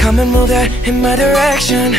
Come and move that in my direction.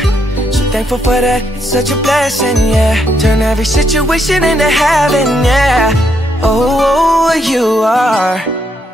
So thankful for that, it's such a blessing, yeah. Turn every situation into heaven, yeah. Oh, oh, oh, you are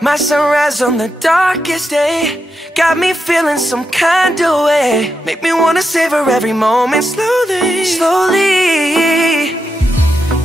My sunrise on the darkest day. Got me feeling some kind of way. Make me wanna savor every moment slowly, slowly.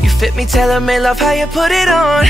You fit me, tailor-made, love how you put it on.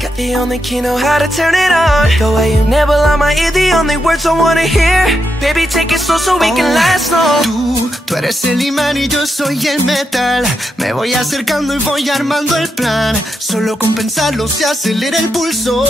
Got the only key, know how to turn it on. The way you never lie my ear, only words I wanna hear Baby, take it slow so we can Oh, last long Tú, tú eres el imán y yo soy el metal. Me voy acercando y voy armando el plan. Solo con pensarlo se acelera el pulso.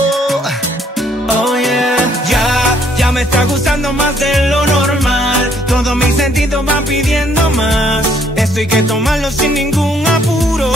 Oh yeah, ya, ya me está gustando más de lo normal. Todos mis sentidos van pidiendo más. Esto hay que tomarlo sin ningún apuro.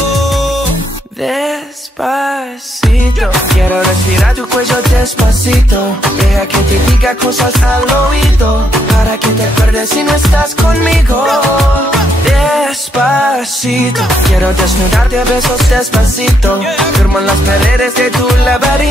Despacito Quiero respirar tu cuello despacito. Deja que te diga cosas al oído Para que te acuerdes si no estás conmigo. Despacito Quiero desnudarte a besos despacito. Firmo en las paredes de tu laberinto